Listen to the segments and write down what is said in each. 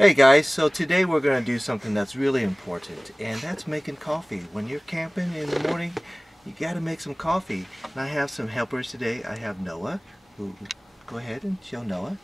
Hey guys, so today we're going to do something that's really important and that's making coffee. When you're camping in the morning, you got to make some coffee. And I have some helpers today. I have Noah, who, go ahead and show Noah,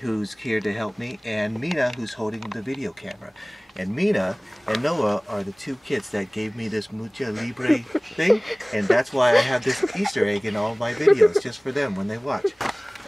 who's here to help me, and Mina, who's holding the video camera. And Mina and Noah are the two kids that gave me this Mucha Libre thing, and that's why I have this Easter egg in all my videos, just for them when they watch.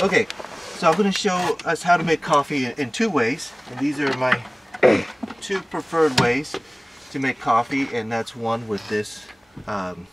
Okay, so I'm going to show us how to make coffee in, two ways, and these are my two preferred ways to make coffee, and that's one with this um,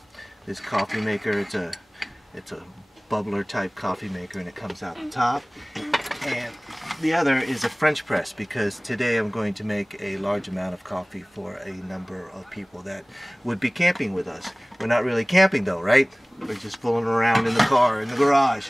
this coffee maker. It's a it's a bubbler type coffee maker, and it comes out the top. And the other is a French press because today I'm going to make a large amount of coffee for a number of people that would be camping with us. We're not really camping though, right? We're just fooling around in the car, in the garage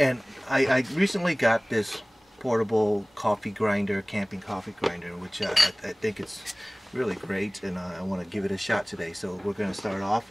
and I, I, recently got this portable coffee grinder, camping coffee grinder, which I, I think it's really great, and I, I want to give it a shot today. So we're going to start off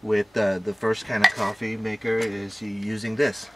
with uh, the first kind of coffee maker is using this.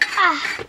Ah.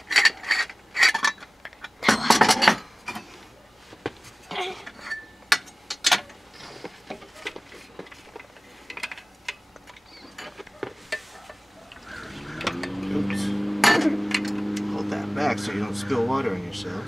back so you don't spill water on yourself.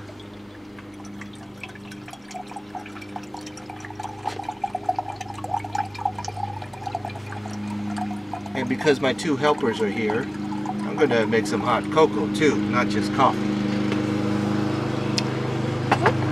And because my two helpers are here, I'm going to make some hot cocoa too, not just coffee.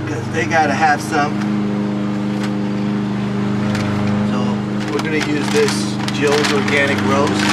Because they got to have some. So we're going to use this Jill's Organic Roast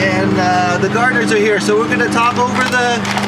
and uh, the gardeners are here, so we're going to talk over the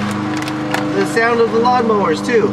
the sound of the lawnmowers too.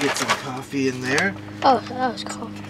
Get some coffee in there. Oh, that was coffee.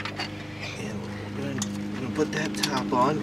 And we're going to put that top on,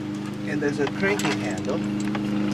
and there's a cranking handle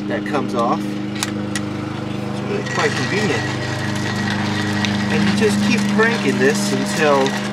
that comes off. It's really quite convenient and you just keep cranking this until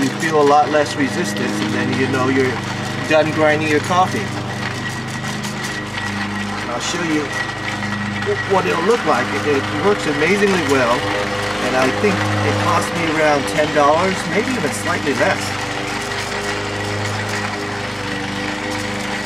you feel a lot less resistance and then you know you're done grinding your coffee. I'll show you what it'll look like. It, works amazingly well and I think it cost me around $10, maybe even slightly less.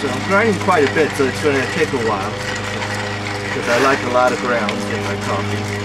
So I'm grinding quite a bit so it's going to take a while because I like a lot of grounds in my coffee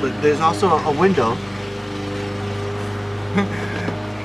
but there's also a window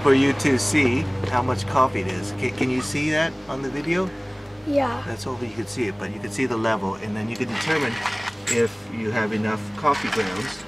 for you to see how much coffee it is. Can, can you see that on the video? Yeah. That's hopefully you can see it, but you can see the level and then you can determine if you have enough coffee grounds.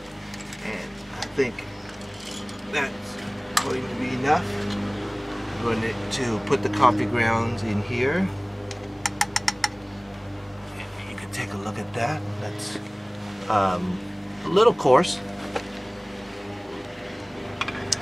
And I think that's going to be enough. I'm going to put the coffee grounds in here. And you can take a look at that. That's um, a little coarse.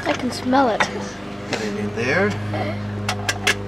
I can smell it. Put it in there.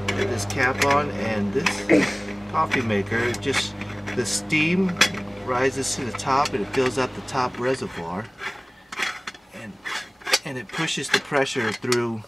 Get this cap on and this coffee maker, just the steam rises to the top and it fills up the top reservoir and and it pushes the pressure through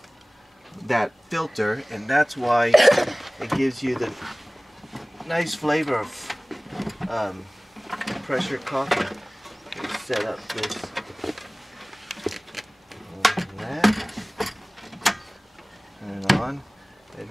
that filter and that's why it gives you the nice flavor of um, pressure coffee set up this that. Turn it on.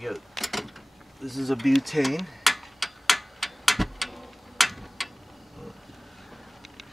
You go. This is a butane.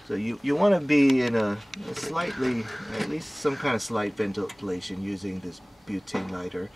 So you, you want to be in a, a, slightly, at least some kind of slight ventilation using this butane lighter.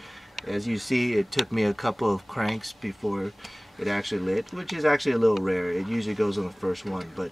As you see, it took me a couple of cranks before it actually lit, which is actually a little rare. It usually goes on the first one, but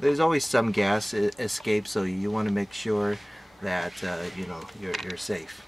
there's always some gas escape so you want to make sure that uh, you know you're, you're safe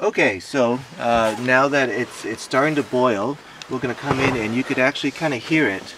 okay so uh, now that it's it's starting to boil we're gonna come in and you could actually kind of hear it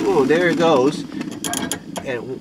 oh there it goes and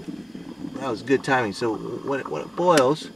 that was good timing so when it, when it boils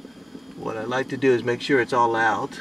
what I like to do is make sure it's all out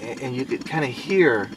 and, and you could kind of hear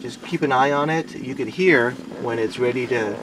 just keep an eye on it. You could hear when it's ready to,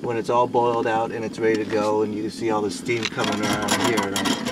when it's all boiled out and it's ready to go and you can see all the steam coming around here.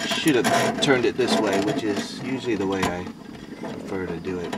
Should have turned it this way, which is usually the way I prefer to do it.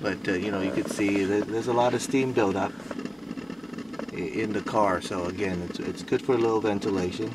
But uh, you know, you can see that there's a lot of steam buildup in the car. So again, it's, it's good for a little ventilation.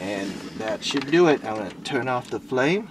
And that should do it. I'm going to turn off the flame.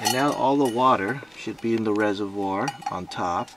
And now all the water should be in the reservoir on top.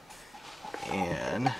And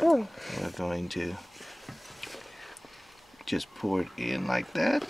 we're going to just pour it in like that.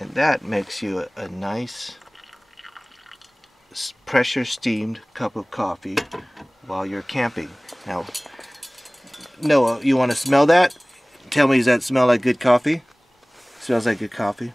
And that makes you a, a nice pressure steamed cup of coffee while you're camping. Now, Noah, you want to smell that? Tell me, does that smell like good coffee? Smells like good coffee?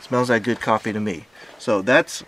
Smells like good coffee to me. So that's,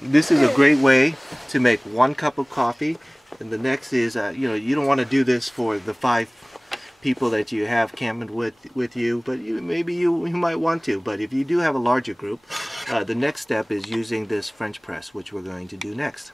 this is a great way to make one cup of coffee. And the next is, uh, you know, you don't want to do this for the five people that you have camping with with you, but you, maybe you, you might want to. But if you do have a larger group, uh, the next step is using this French press, which we're going to do next.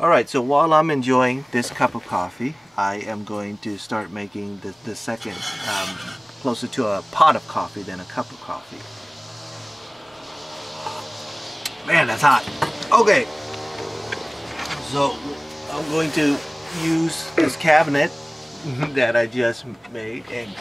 Alright, so while I'm enjoying this cup of coffee, I am going to start making the, the second, um, closer to a pot of coffee than a cup of coffee. Man, that's hot. Okay, so I'm going to use this cabinet that I just made and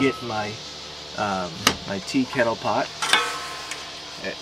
get my um, my tea kettle pot.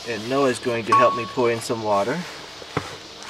And Noah's going to help me pour in some water.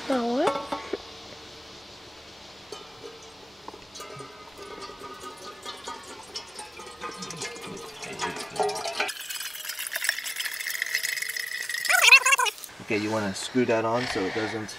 no what? Okay, you want to screw that on so it doesn't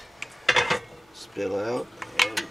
spill out. And yeah,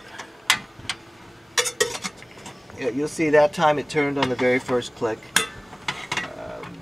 you'll see that time it turned on the very first click. Um,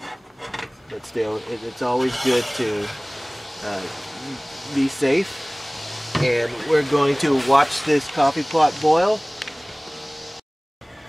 but still, it, it's always good to uh, be safe. And we're going to watch this coffee pot boil.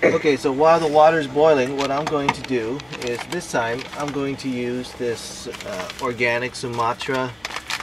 Okay, so while the water's boiling, what I'm going to do is this time I'm going to use this uh, organic Sumatra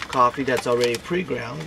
coffee that's already pre-ground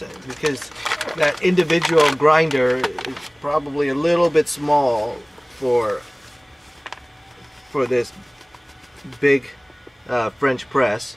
this because that individual grinder is probably a little bit small for for this big uh, French press.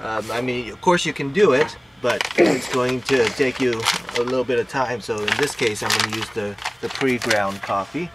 Um, I mean, of course you can do it, but it's going to take you a little bit of time. So in this case, I'm going to use the, the pre-ground coffee.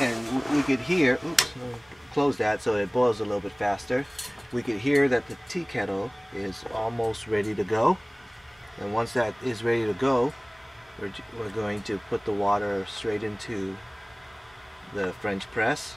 And we could hear, oops, close that so it boils a little bit faster. We could hear that the tea kettle is almost ready to go. And once that is ready to go, we're, we're going to put the water straight into the French press.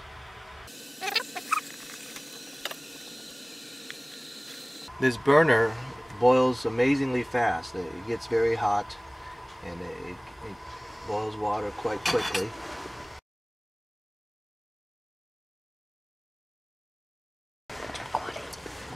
This burner boils amazingly fast. It gets very hot and it, it boils water quite quickly.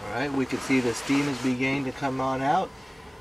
Alright, we can see the steam is beginning to come on out.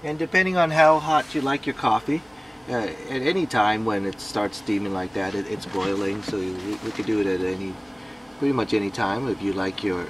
And depending on how hot you like your coffee, uh, at any time when it starts steaming like that, it, it's boiling. So we, we could do it at any, pretty much any time. If you like your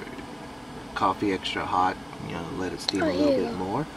coffee extra hot, you know, let it steam Oh, a little bit more.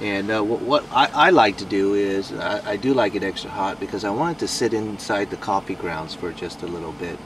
And uh, what, what I, I like to do is, I, I do like it extra hot because I want it to sit inside the coffee grounds for just a little bit.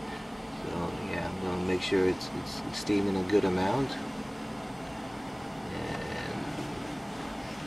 So yeah, I'm going to make sure it's, it's steaming a good amount.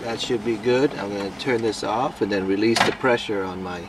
That should be good. I'm going to turn this off and then release the pressure on my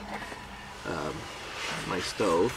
um, my stove.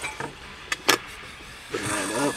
Put that up.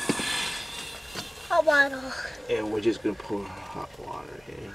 Hot bottle. And we're just going to pour hot water in.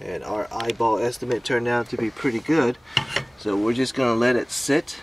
And our eyeball estimate turned out to be pretty good. So we're just going to let it sit.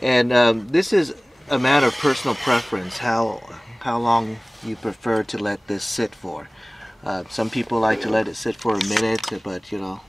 And um, this is a matter of personal preference, how, how long you prefer to let this sit for. Uh, some people like to let it sit for a minute, but you know,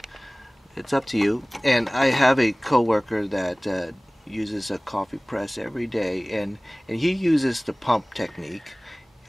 it's up to you. And I have a coworker that uh, uses a coffee press every day, and and he uses the pump technique.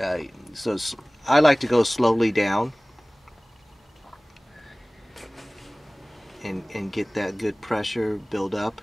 Uh, so I like to go slowly down and and get that good pressure build up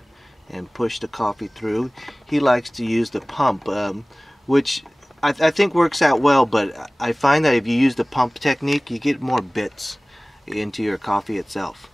and push the coffee through. He likes to use the pump, um, which I, I think works out well. But I find that if you use the pump technique, you get more bits, into your coffee itself.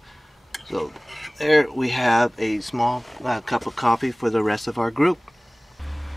So there we have a small uh, cup of coffee for the rest of our group.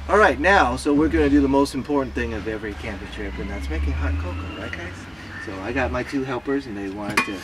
All right, now, so we're gonna do the most important thing of every camping trip, and that's making hot cocoa, right guys? So I got my two helpers and they wanted to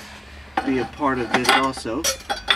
be a part of this also.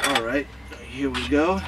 All right, here we go.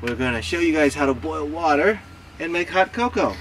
We're gonna show you guys how to boil water and make hot cocoa.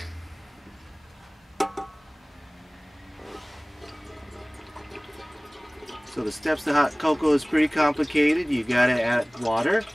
So the steps to hot cocoa is pretty complicated. You gotta add water.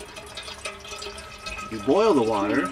You boil the water.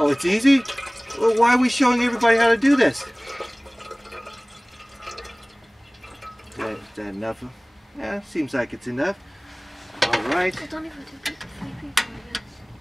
Oh, it's easy? Well, why are we showing everybody how to do this? Is that, is that enough? Yeah, seems like it's enough. All right. It's only for two people, people,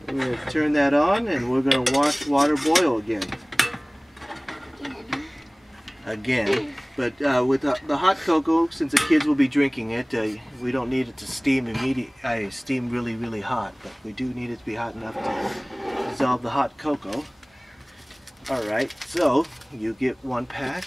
I. We're going to turn that on and we're going to watch water boil again. Again. But uh, with the, the hot cocoa, since the kids will be drinking it, uh, we don't need it to steam immediate. I steam really, really hot, but we do need it to be hot enough to dissolve the hot cocoa. All right, so you get one pack,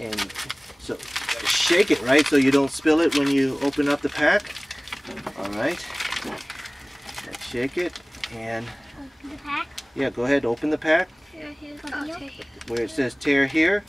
and so shake it right so you don't spill it when you open up the pack. All right, shake it, and Open the pack. yeah, go ahead, open the pack the where it says tear here.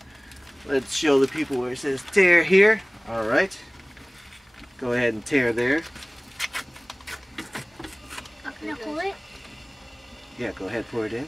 Let's show the people where it says tear here. All right. Go ahead and tear there. Now pull it. Yeah, go ahead, pour it in.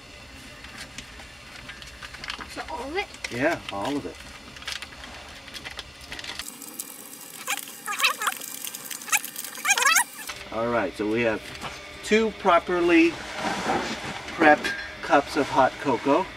So all of it. Yeah, all of it. All right, so we have two properly prepped cups of hot cocoa.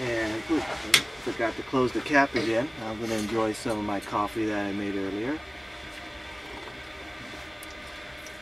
And forgot to close the cap again. I'm going to enjoy some of my coffee that I made earlier.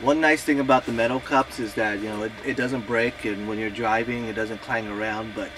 One nice thing about the metal cups is that you know it, it doesn't break and when you're driving it doesn't clang around but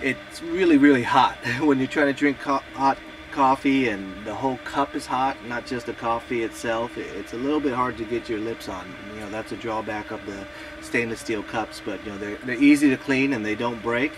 it's really really hot when you're trying to drink co hot coffee and the whole cup is hot not just the coffee itself it- it's a little bit hard to get your lips on you know that's a drawback of the stainless steel cups but you know they're, they're easy to clean and they don't break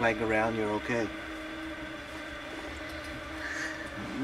they around you're okay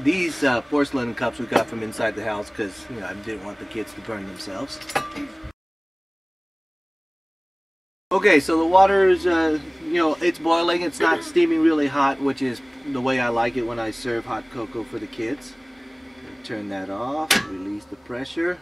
these uh, porcelain cups we got from inside the house because you know I didn't want the kids to burn themselves Okay, so the water is, uh, you know, it's boiling. It's not steaming really hot, which is the way I like it when I serve hot cocoa for the kids. Turn that off, release the pressure.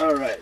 All right.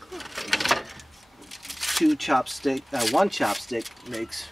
Two chopstick, uh, one chopstick makes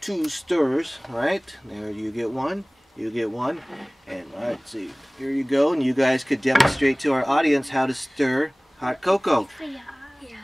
two stirs, right? There you get one, you get one. And all right, see, here you go. And you guys could demonstrate to our audience how to stir hot cocoa. Yeah.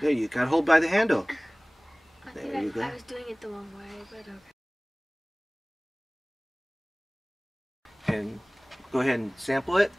There, you got hold by the handle. I There think you I, go. I was doing it the wrong way, but okay. And go ahead and sample it.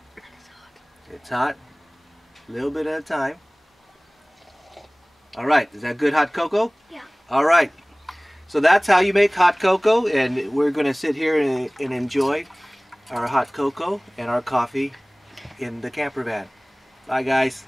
It's hot. A little bit at a time. All right, is that good hot cocoa? Yeah. All right. So that's how you make hot cocoa, and we're going to sit here and, and enjoy our hot cocoa and our coffee in the camper van. Bye, guys.